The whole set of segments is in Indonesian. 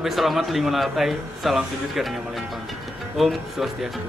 altai, salam sujud karunia melempang. Om Swastiastu.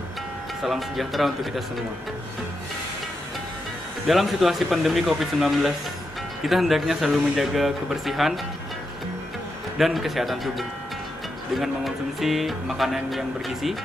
Salam sejahtera untuk kita semua. Dalam situasi pandemi COVID-19, kita hendaknya selalu menjaga kebersihan dan kesehatan tubuh dengan mengonsumsi makanan yang bergizi,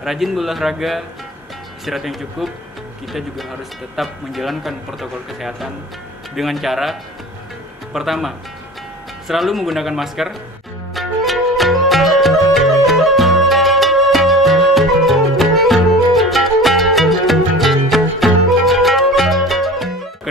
rajin berolahraga, istirahat yang cukup, kita juga harus tetap menjalankan protokol kesehatan dengan cara pertama, selalu menggunakan masker.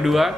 Kedua,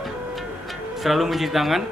selalu mencuci tangan.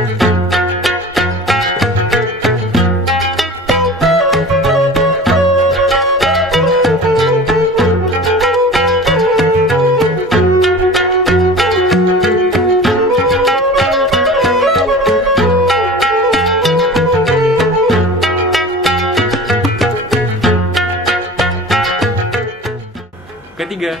Ketiga,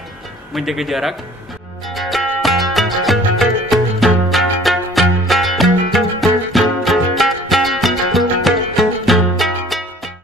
menjaga jarak.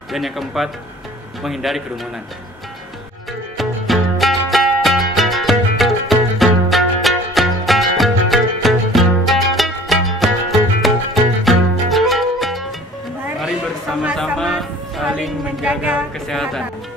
Dan yang keempat, menghindari kerumunan. Mari bersama-sama saling menjaga kesehatan.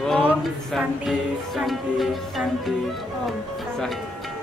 Om Santi Santi Santi Om